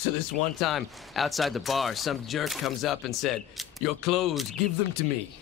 So this one time, outside the bar, some jerk comes up and said, Your clothes, give them to me.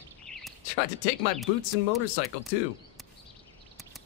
Tried to take my boots and motorcycle, too.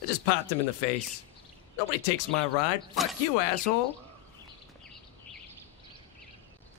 I just popped him in the face. Nobody takes my ride. Fuck you, asshole.